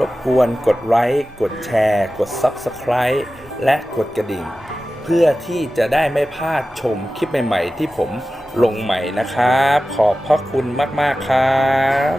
รบกวนกดไลค์กดแชร์ กด Subscribe และกดกระดิ่ง เพื่อที่จะได้ไม่พลาดชมคลิปใหม่ ๆ ที่ผมลงใหม่นะครับ ขอบพระคุณมาก ๆ ครับ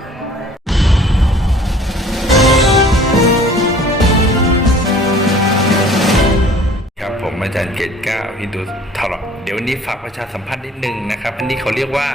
ครับผมอาจารย์เกตเก้าฮินดูทอลเดี๋ยววันนี้ฝากประชาสัมพันธ์นิดนึงนะครับ อันนี้เขาเรียกว่า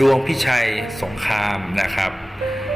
ดวงพิชัยสงครามนะครับ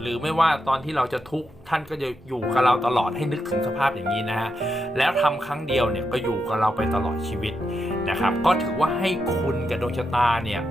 หรือไม่ว่าตอนที่เราจะทุกข์ท่านก็จะอยู่กับเราตลอดให้นึกถึงสภาพอย่างนี้นะฮะแล้วทำครั้งเดียวเนี่ยก็อยู่กับเราไปตลอดชีวิตนะครับ ก็ถือว่าให้คุณกับดวงชะตาเนี่ย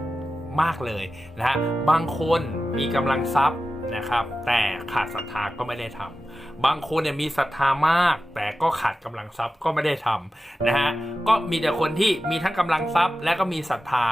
มากเลยนะฮะบางคนมีกำลังทรัพย์นะครับ แต่ขาดศรัทธาก็ไม่ได้ทำ บางคนเนี่ยมีศรัทธามาก แต่ก็ขาดกำลังทรัพย์ก็ไม่ได้ทำนะฮะก็มีแต่คนที่มีทั้งกำลังทรัพย์ และก็มีศรัทธา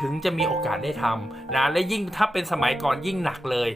ถึงจะมีโอกาสได้ทำนะและยิ่งถ้าเป็นสมัยก่อนยิ่งหนักเลย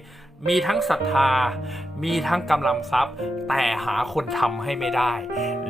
มีทั้งศรัทธา มีทั้งกำลังทรัพย์ แต่หาคนทำให้ไม่ได้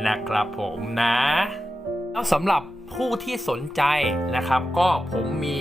นะครับผมนะ แล้วสำหรับผู้ที่สนใจนะครับ ก็ผมมี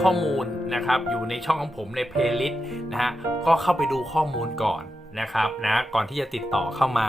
ข้อมูลนะครับ อยู่ในช่องของผมในเพลย์ลิสต์นะฮะ ก็เข้าไปดูข้อมูลก่อน นะครับนะก่อนที่จะติดต่อเข้ามา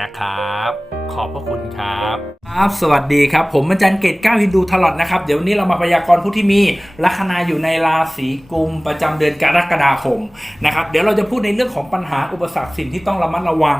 นะครับ ขอบพระคุณครับครับสวัสดีครับ ผมอาจารย์เกตก้าฮินดูทลอดนะครับ เดี๋ยวนี้เรามาพยากรณ์ผู้ที่มีลัคนาอยู่ในราศีกุมประจำเดือนกรกฎาคมนะครับเดี๋ยวเราจะพูดในเรื่องของปัญหาอุปสรรคสิ่งที่ต้องระมัดระวัง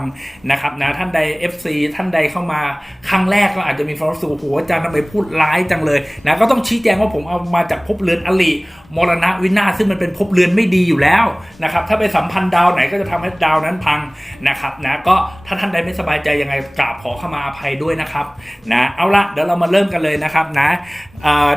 นะครับนะท่านใด FC ท่านใดเข้ามาครั้งแรกก็อาจจะมีความรู้สึกว่าอาจารย์ทำไมพูดร้ายจังเลยนะก็ต้องชี้แจงว่าผมเอามาจากภพเรือนอลิมรณะวินาศซึ่งมันเป็นภพเรือนไม่ดีอยู่แล้วนะครับถ้าไปสัมพันธ์ดาวไหนก็จะทำให้ดาวนั้นพังนะครับนะก็ถ้าท่านใดไม่สบายใจยังไงกราบขอเข้ามาอภัยด้วยนะครับนะเอาละเดี๋ยวเรามาเริ่มกันเลยนะครับนะ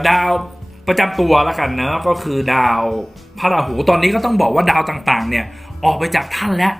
ดาวประจำตัวแล้วกันเนะก็คือดาวพระราหูตอนนี้ก็ต้องบอกว่าดาวต่างๆเนี่ยออกไปจากท่านแล้ว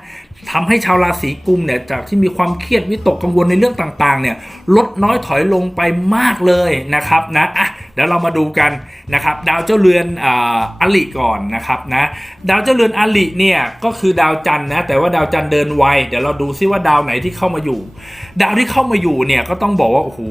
ทำให้ชาวราศีกุมเนี่ยจากที่มีความเครียดวิตกกังวลในเรื่องต่างๆเนี่ยลดน้อยถอยลงไปมากเลยนะครับนะอะเดี๋ยวเรามาดูกันนะครับดาวเจ้าเรือนอ่อลิก่อนนะครับนะดาวเจ้าเรือนอลิเนี่ยก็คือดาวจันนะแต่ว่าดาวจันเดินไวเดี๋ยวเราดูซิว่าดาวไหนที่เข้ามาอยู่ ดาวที่เข้ามาอยู่เนี่ยก็ต้องบอกว่าโอ้โห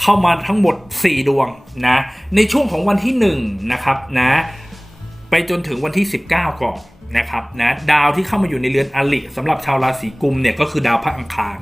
เข้ามาทั้งหมด 4 ดวงนะในช่วงของวันที่1นะครับนะไปจนถึงวันที่ 19 ก่อน นะครับนะดาวที่เข้ามาอยู่ในเรือนอลิสำหรับชาวราศีกุมเนี่ยก็คือดาวพระอังคาร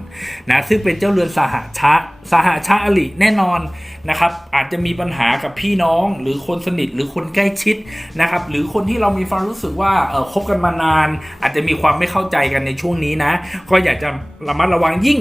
นะซึ่งเป็นเจ้าเรือนสหชะ สหชะอลิแน่นอนนะครับ อาจจะมีปัญหากับพี่น้องหรือคนสนิทหรือคนใกล้ชิดนะครับ หรือคนที่เรามีความรู้สึกว่าเออคบกันมานาน อาจจะมีความไม่เข้าใจกันในช่วงนี้นะ ก็อยากจะระมัดระวังยิ่ง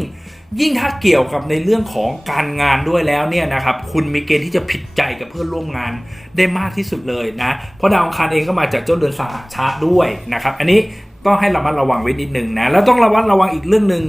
ยิ่งถ้าเกี่ยวกับในเรื่องของการงานด้วยแล้วเนี่ยนะครับ คุณมีเกณฑ์ที่จะผิดใจกับเพื่อนร่วมงานได้มากที่สุดเลยนะ เพราะดาวอังคารเองก็มาจากเจ้าเดือนสหชาด้วยนะครับ อันนี้ต้องให้ระมัดระวังไว้นิดหนึ่งนะ แล้วต้องระมัดระวังอีกเรื่องหนึ่ง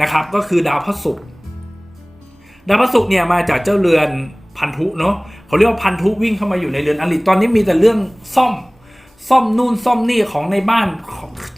นะครับ ก็คือดาวพระศุกร์ ดาวพระศุกร์เนี่ยมาจากเจ้าเรือนพันธุเนาะเขาเรียกว่าพันธุวิ่งเข้ามาอยู่ในเรือนอริตอนนี้มีแต่เรื่องซ่อมซ่อมนู่นซ่อมนี่ของในบ้าน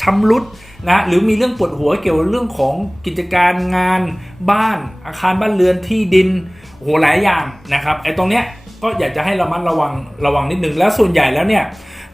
ชำรุดนะหรือมีเรื่องปวดหัวเกี่ยวกับเรื่องของกิจการงานบ้านอาคารบ้านเรือนที่ดินโหหลายอย่างนะครับไอ้ตรงเนี้ยก็อยากจะให้ระมัดระวังระวังนิดนึงแล้วส่วนใหญ่แล้วเนี่ย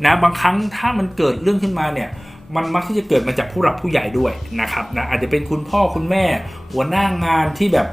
นะบางครั้งถ้ามันเกิดเรื่องขึ้นมาเนี่ยมันมักที่จะเกิดมาจากผู้หลักผู้ใหญ่ด้วยนะครับนะอาจจะเป็นคุณพ่อคุณแม่หัวหน้างานที่แบบ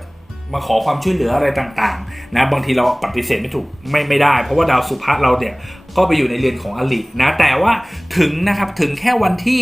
มาขอความช่วยเหลืออะไรต่างๆนะบางทีเราปฏิเสธไม่ถูกไม่ไม่ได้ เพราะว่าดาวสุภะเราเนี่ยก็ไปอยู่ในเรือนของอลินะแต่ว่าถึงนะครับถึงแค่วันที่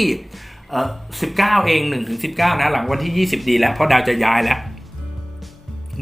เอ่อ19เอง1ถึง19นะหลังวันที่20ดีแล้วเพราะดาวจะย้ายแล้ว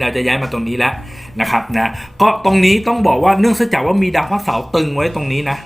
ดาวจะย้ายมาตรงนี้แล้วนะครับนะก็ตรงนี้ต้องบอกว่าเนื่องจากว่ามีดาวพระเสาร์ตึงไว้ตรงนี้นะ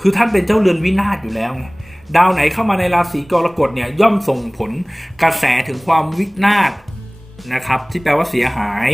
คือท่านเป็นเจ้าเรือนวินาศอยู่แล้วไงดาวไหนเข้ามาในราศีกรกฎเนี่ยย่อมส่งผลกระแสถึงความวินาศ นะครับที่แปลว่าเสียหาย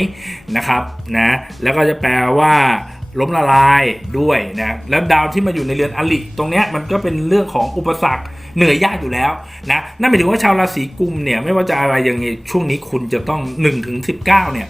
นะครับนะแล้วก็จะแปลว่าล้มละลายด้วยนะแล้วดาวที่มาอยู่ในเรือนอลิตรงเนี้ยมันก็เป็นเรื่องของอุปสรรคเหนื่อยยากอยู่แล้วนะนั่นหมายถึงว่าชาวราศีกุมเนี่ยไม่ว่าจะอะไรยังไงช่วงนี้คุณจะต้อง1ถึงเนี่ย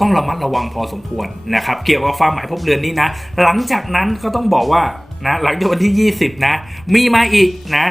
ต้องระมัดระวังพอสมควรนะครับเกี่ยวกับความหมายภพเรือนนี้นะหลังจากนั้นก็ต้องบอกว่านะหลังจากวันที่ 20 นะ มีมาอีกนะ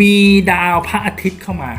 มีดาวพระอาทิตย์เข้ามา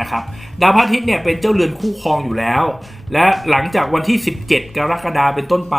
นะครับดาวพระอาทิตย์เนี่ยเป็นเจ้าเรือนคู่ครองอยู่แล้ว และหลังจากวันที่ 17 กรกฎาเป็นต้นไป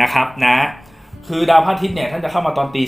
นะครับนะคือดาวพระอาทิตย์เนี่ยท่านจะเข้ามาตอนตี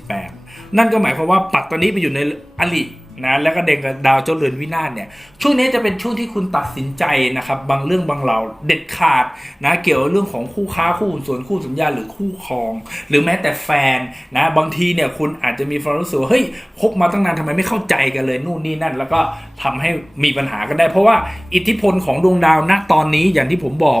2.28นั่นก็หมายความว่าปัตตานีไปอยู่ในอลิ นะแล้วก็เด็กกับดาวเจ้าเรือนวินาศเนี่ยช่วงนี้จะเป็นช่วงที่คุณตัดสินใจนะครับบางเรื่องบางเราเด็ดขาดนะเกี่ยวกับเรื่องของคู่ค้าคู่ส่วนคู่สัญญาหรือคู่ครอง หรือแม้แต่แฟนนะบางทีเนี่ยคุณอาจจะมีความรู้สึกว่าเฮ้ยคบมาตั้งนานทำไมไม่เข้าใจกันเลยนู่นนี่นั่น แล้วก็ทำให้มีปัญหากันได้ เพราะว่าอิทธิพลของดวงดาวณตอนนี้อย่างที่ผมบอก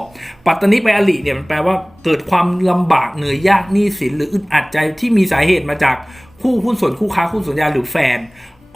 ปัตตานีไปอลิเนี่ยมันแปลว่าเกิดความลำบากเหนื่อยยากหนี้สินหรืออึดอัดใจที่มีสาเหตุมาจากคู่หุ้นส่วนคู่ค้าคู่สัญญาหรือแฟน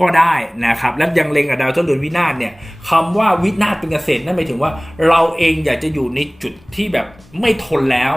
ก็ได้นะครับ และยังเล็งกับดาวเจ้าเรือนวินาศเนี่ยคำว่าวินาศเป็นเกษตรนั่นหมายถึงว่า เราเองอยากจะอยู่ในจุดที่แบบไม่ทนแล้ว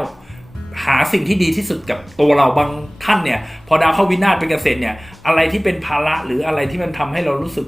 หาสิ่งที่ดีที่สุดกับตัวเราบางท่านเนี่ยพอดาวเข้าวินาศเป็นเกษตรเนี่ยอะไรที่เป็นภาระหรืออะไรที่มันทำให้เรารู้สึก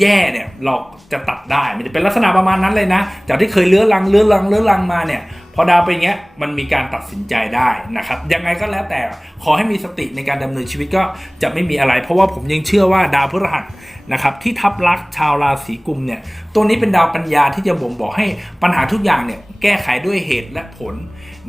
แย่เนี่ยเราจะตัดได้มันจะเป็นลักษณะประมาณนั้นเลยนะ จากที่เคยเลื้อรังเลื้อรังเลื้อรังมาเนี่ย อดาวไปอย่างเงี้ยมันมีการตัดสินใจได้นะครับยังไงก็แล้วแต่ขอให้มีสติในการดำเนินชีวิตก็จะไม่มีอะไร เพราะว่าผมยังเชื่อว่าดาวพฤหัสนะครับที่ทับลักชาวราศีกุมเนี่ยตัวนี้เป็นดาวปัญญาที่จะบ่งบอกให้ปัญหาทุกอย่างเนี่ยแก้ไขด้วยเหตุและผล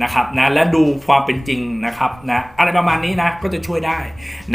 นะครับนะและดูความเป็นจริงนะครับนะอะไรประมาณนี้นะก็จะช่วยได้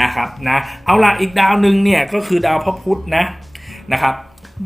นะครับนะเอาล่ะอีกดาวหนึ่งเนี่ยก็คือดาวพระพุธนะนะครับ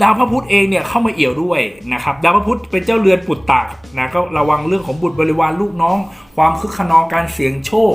ดาวพระพุธเองเนี่ยเข้ามาเอี่ยวด้วยนะครับดาวพระพุธเป็นเจ้าเรือนปุตตะนะก็ระวังเรื่องของบุตรบริวารลูกน้อง ความคึกขนองการเสี่ยงโชค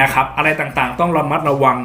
นะครับอะไรต่างๆ ต้องระมัดระวัง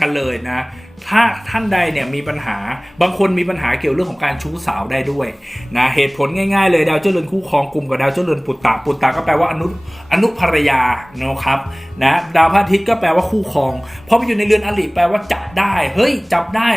กันเลยนะถ้าท่านใดเนี่ยมีปัญหาบางคนมีปัญหาเกี่ยวเรื่องของการชู้สาวได้ด้วยนะเหตุผลง่ายๆเลยดาวเจ้าเรือนคู่ครองกลุ่มกับดาวเจ้าเรือนปุตตะปุตตะก็แปลว่าอนุอนุภรรยาเนาะครับนะดาวพระอาทิตย์ก็แปลว่าคู่ครองเพราะไปอยู่ในเรือนอริแปลว่าจับได้ เฮ้ยจับได้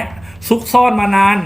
ซุกซ่อนมานาน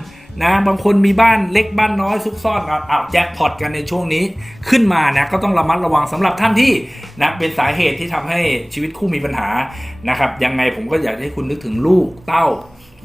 นะบางคนมีบ้านเล็กบ้านน้อยซุกซ่อนอะอ้าวแจ็คพอตกันในช่วงนี้ขึ้นมานะก็ต้องระมัดระวังสำหรับท่านที่นะเป็นสาเหตุที่ทำให้ชีวิตคู่มีปัญหานะครับยังไงผมก็อยากให้คุณนึกถึงลูกเต้า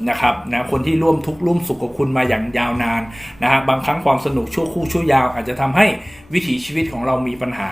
นะครับนะคนที่ร่วมทุกข์ร่วมสุขกับคุณมาอย่างยาวนานนะฮะบางครั้งความสนุกชั่วคู่ชั่วยาว อาจจะทำให้วิถีชีวิตของเรามีปัญหา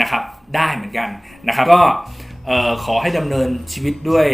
นะครับได้เหมือนกันนะครับก็ขอให้ดำเนินชีวิตด้วย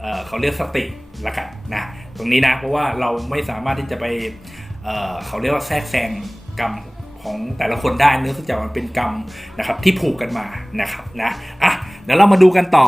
เเขาเรียกสติละกันนะตรงนี้นะเพราะว่าเราไม่สามารถที่จะไปเเขาเรียกว่าแทรกแซงกรรมของแต่ละคนได้เนื่องจากมันเป็นกรรมนะครับที่ผูกกันมานะครับนะอะเดี๋ยวเรามาดูกันต่อ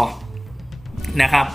นะครับ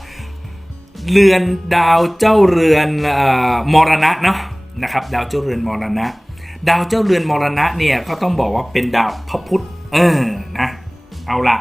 เรือนดาวเจ้าเรือนออมรณะเนาะนะครับ ดาวเจ้าเรือนมรณะ ดาวเจ้าเรือนมรณะเนี่ยก็ต้องบอกว่าเป็นดาวพระพุธเออนะเอาละ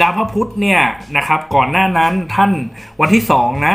ดาวพระพุธเนี่ยนะครับก่อนหน้านั้นท่านวันที่สองนะ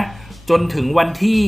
จนถึงวันที่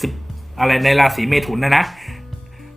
สิบอะไรในราศีเมถุนนะนะ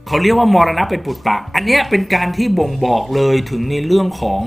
เขาเรียกว่ามรณะเป็นปุตตะ อันนี้เป็นการที่บ่งบอกเลยถึงในเรื่องของ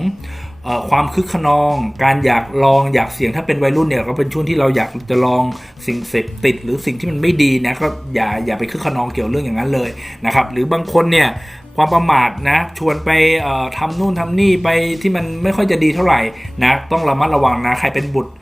ความคึกขนอง การอยากลองอยากเสี่ยงถ้าเป็นวัยรุ่นเนี่ยก็เป็นช่วงที่เราอยากจะลองสิ่งเสพติด หรือสิ่งที่มันไม่ดีนะก็อย่าอย่าไปคึกขนองเกี่ยวเรื่องอย่างนั้นเลยนะครับหรือบางคนเนี่ยความประมาทนะชวนไปเอ่อทำนู่นทำนี่ไปที่มันไม่ค่อยจะดีเท่าไหร่นะต้องระมัดระวังนะใครเป็นบุตร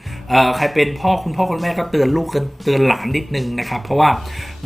ใครเป็นพ่อคุณพ่อคุณแม่ก็เตือนลูกกันเตือนหลานนิดนึงนะครับเพราะว่า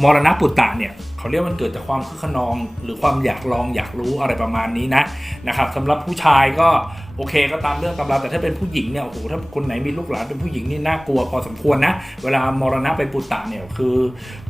มรณะปุตตะเนี่ย เขาเรียกมันเกิดจากความคึกขนอง หรือความอยากลองอยากรู้อะไรประมาณนี้นะนะครับสำหรับผู้ชายก็โอเคก็ตามเรื่องตามราแต่ถ้าเป็นผู้หญิงเนี่ยโอ้โหถ้าคนไหนมีลูกหลานเป็นผู้หญิงนี่น่ากลัวพอสมควรนะเวลามรณะเป็นปุตตะเนี่ยคือ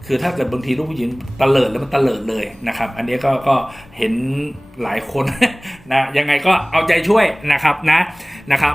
คือถ้าเกิดบางทีลูกผู้หญิงตะเลิดแล้วมันตะเลิดเลยนะครับ อันนี้ก็ก็เห็นหลายคนนะยังไงก็เอาใจช่วยนะครับนะนะครับ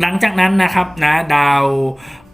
หลังจากนั้นนะครับนะดาว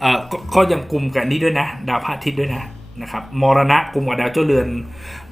เอ่อก็ก็ยังกลุ่มกับนี้ด้วยนะ ดาวพระอาทิตย์ด้วยนะ นะครับมรณะกลุ่มกับดาวเจ้าเรือน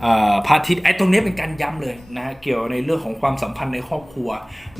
อพระอาทิตย์ไอ้ตรงนี้เป็นการย้ำเลยนะเกี่ยวในเรื่องของความสัมพันธ์ในครอบครัว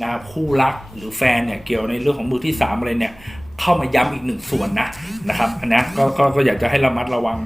นะครับคู่รักหรือแฟนเนี่ยเกี่ยวในเรื่องของมือที่สามอะไรเนี่ยเข้ามาย้ำอีกหนึ่งส่วนนะนะครับอันนะกก็ก็อยากจะให้ระมัดระวัง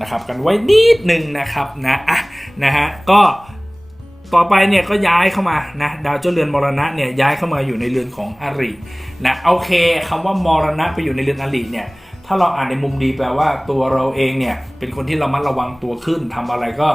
นะครับ กันไว้นิดนึงนะครับนะอะนะฮะก็ต่อไปเนี่ยก็ย้ายเข้ามานะดาวเจ้าเรือนมรณะเนี่ยย้ายเข้ามาอยู่ในเรือนของอรินะโอเคคำว่ามรณะไปอยู่ในเรือนอริเนี่ย ถ้าเราอ่านในมุมดีแปลว่าตัวเราเองเนี่ยเป็นคนที่เรามัดระวังตัวขึ้นทำอะไรก็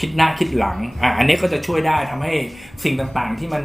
คิดหน้าคิดหลังอะอันนี้ก็จะช่วยได้ทำให้สิ่งต่างๆ ที่มัน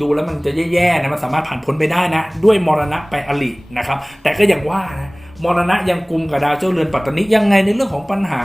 ดูแล้วมันจะแย่ๆนะมันสามารถผ่านพ้นไปได้นะ ด้วยมรณะไปอรินะครับ แต่ก็อย่างว่านะ มรณะยังกุมกับดาวเจ้าเรือนปัตตานิยังไงในเรื่องของปัญหา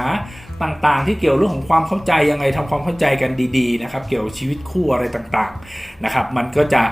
ต่างๆ ที่เกี่ยวเรื่องของความเข้าใจยังไงทำความเข้าใจกันดีๆนะครับเกี่ยวชีวิตคู่อะไรต่างๆนะครับมันก็จะ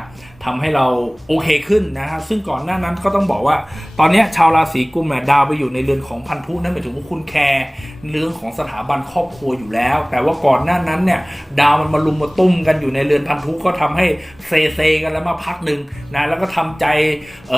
ทำให้เราโอเคขึ้นนะครับซึ่งก่อนหน้านั้นก็ต้องบอกว่า ตอนนี้ชาวราศีกุมเนี่ยดาวไปอยู่ในเรือนของพันธุนั่นหมายถึงว่าคุณแคร์เรื่องของสถาบันครอบครัวอยู่แล้ว แต่ว่าก่อนหน้านั้นเนี่ยดาวมันมาลุมมาตุ้มกันอยู่ในเรือนพันธุก็ทำให้เซเซกันแล้วมาพักหนึ่งนะแล้วก็ทำใจ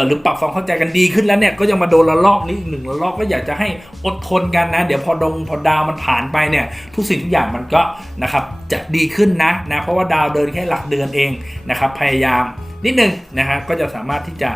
หรือปรับความเข้าใจกันดีขึ้นแล้วเนี่ยก็ยังมาโดนระลอกนี้อีกหนึ่งระลอกก็อยากจะให้อดทนกันนะ เดี๋ยวพอดงพอดาวมันผ่านไปเนี่ยทุกสิ่งทุกอย่างมันก็นะครับจะดีขึ้นนะนะเพราะว่าดาวเดินแค่หลักเดือนเองนะครับพยายามนิดนึงนะฮะก็จะสามารถที่จะ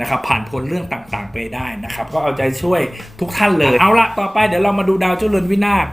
นะครับผ่านพ้นเรื่องต่างๆ ไปได้นะครับก็เอาใจช่วยทุกท่านเลยเอาละต่อไปเดี๋ยวเรามาดูดาวเจ้าเรือนวินาศ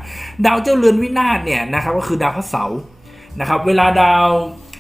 ดาวเจ้าเรือนวินาศเนี่ยนะครับก็คือดาวพระเสาร์นะครับเวลาดาว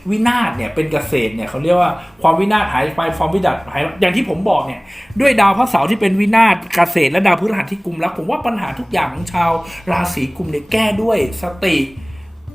วินาศเนี่ยเป็นเกษตรเนี่ยเขาเรียกว่าความวินาศหายไปความวิบัติหายอย่างที่ผมบอกเนี่ยด้วยดาวพระเสาร์ที่เป็นวินาศเกษตรและดาวพฤหัสที่กุมแล้วผมว่าปัญหาทุกอย่างของชาว ราศีกุมเนี่ยแก้ด้วยสติ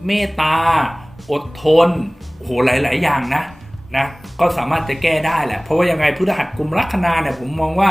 เมตตา อดทนโหหลาย ๆ อย่างนะนะก็สามารถจะแก้ได้แหละ เพราะว่ายังไงพฤหัสกุมลัคนาเนี่ยผมมองว่า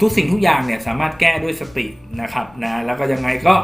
ทุกสิ่งทุกอย่างเนี่ยสามารถแก้ด้วยสตินะครับนะแล้วก็ยังไงก็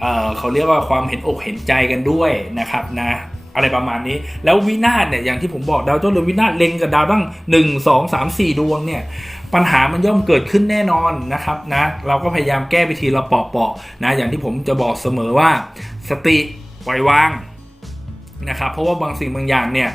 เเขาเรียกว่าความเห็นอกเห็นใจกันด้วยนะครับนะ อะไรประมาณนี้ แล้ววินาศเนี่ยอย่างที่ผมบอกดาวเจ้าเรือนวินาศเล็งกับดาวตั้ง1 2 3 4 ดวงเนี่ยปัญหามันย่อมเกิดขึ้นแน่นอนนะครับนะเราก็พยายามแก้วิธีละเปาะๆนะอย่างที่ผมจะบอกเสมอว่า สติปล่อยวางนะครับเพราะว่าบางสิ่งบางอย่างเนี่ย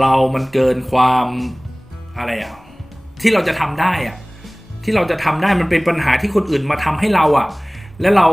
เรามันเกินความอะไรอะที่เราจะทำได้อะที่เราจะทำได้มันเป็นปัญหาที่คนอื่นมาทำให้เราอะ แล้วเรา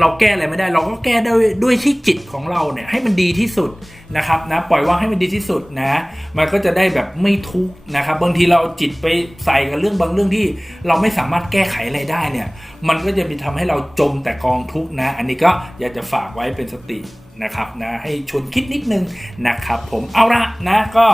เราแก้อะไรไม่ได้ เราก็แก้ด้วยด้วยที่จิตของเราเนี่ยให้มันดีที่สุดนะครับนะปล่อยวางให้มันดีที่สุดนะมันก็จะได้แบบไม่ทุกข์นะครับบางทีเราจิตไปใส่กับเรื่องบางเรื่องที่เราไม่สามารถแก้ไขอะไรได้เนี่ยมันก็จะมีทำให้เราจมแต่กองทุกข์นะ อันนี้ก็อยากจะฝากไว้เป็นสตินะครับนะให้ชวนคิดนิดนึงนะครับ ผมเอาละนะก็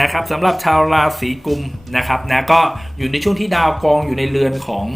นะครับสำหรับชาวราศีกุมนะครับนะก็อยู่ในช่วงที่ดาวกองอยู่ในเรือนของ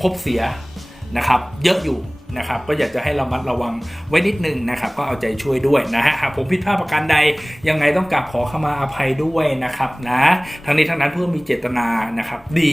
ภพเสีย นะครับเยอะอยู่นะครับก็อยากจะให้ระมัดระวังไว้นิดนึงนะครับก็เอาใจช่วยด้วยนะฮะหากผมผิดพลาดประการใดยังไงต้องกราบขอเข้ามาอภัยด้วยนะครับนะทั้งนี้ทั้งนั้นเพื่อมีเจตนานะครับดี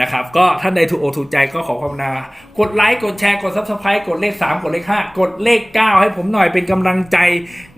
นะครับก็ท่านใดถูกโอถูกใจก็ขอความนากดไลค์กดแชร์กด subscribe กดเลข 3 กดเลข 5 กดเลข 9 ให้ผมหน่อยเป็นกำลังใจ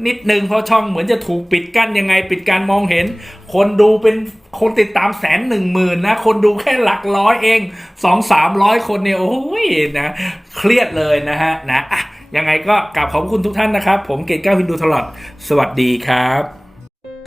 นิดนึงเพราะช่องเหมือนจะถูกปิดกั้นยังไงปิดการมองเห็น คนดูเป็น คนติดตามแสนหนึ่งหมื่นนะ คนดูแค่หลักร้อยเองสองสามร้อยคนเนี่ย โอ้ยนะ เครียดเลยนะฮะ นะอะยังไงก็กราบขอบคุณทุกท่านนะครับ ผมเกตเก้าฮินดูตลอด สวัสดีครับ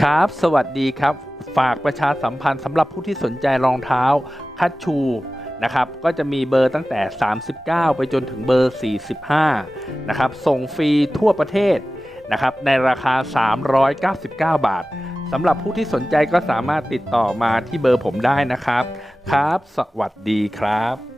ครับ สวัสดีครับ ฝากประชาสัมพันธ์สำหรับผู้ที่สนใจรองเท้า คัชชูนะครับ ก็จะมีเบอร์ตั้งแต่ 39 ไปจนถึงเบอร์ 45 นะครับ ส่งฟรีทั่วประเทศนะครับ ในราคา 399 บาท สำหรับผู้ที่สนใจก็สามารถติดต่อมาที่เบอร์ผมได้นะครับ ครับ สวัสดีครับ